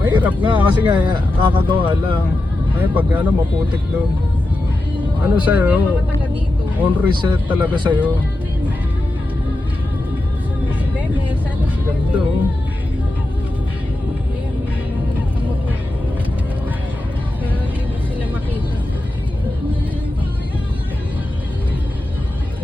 Mahirap nga kasi nga kakagawa lang. Ay pag ano maputik doon. Ano sa'yo? dito. On reset talaga sa'yo. Bebe. Ganda oh.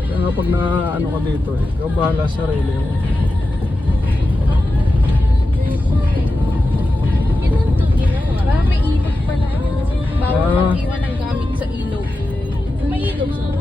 Kaya pag na ano ka dito eh. Ikaw bahala sa sarili mo.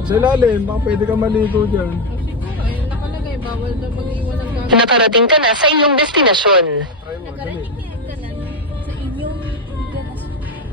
Sa ilalim, baka pwede ka maligo dyan. Oh, siguro, ayun nakalagay, bawal daw mag-iwan ng gamit. Nakarating ka na sa iyong destinasyon. Try mo, dali. ka na sa inyong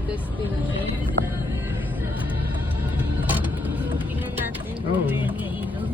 destination. Tingnan natin Oh. kung yan yung ilog.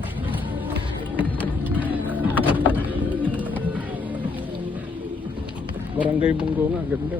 Barangay Bunggo nga, ganda.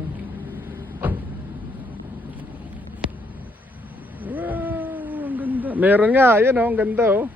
Wow, ang ganda. Meron nga, ayan oh, ang ganda oh.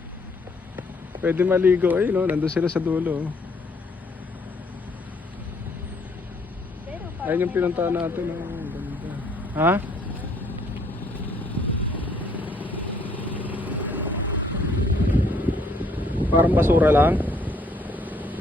Pwede maligo, ayun oh, nandun sila sa dulo. oh. Ayun yung pinuntahan natin oh, ang ganda. Ha? Parang basura lang.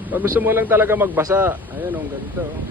Pag gusto mo lang talaga magbasa, ayun oh, ang ganda oh.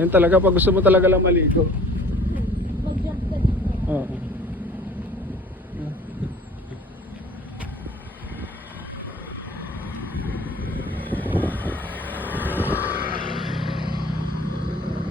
Ayun talaga pag gusto mo talaga lang maligo. 어.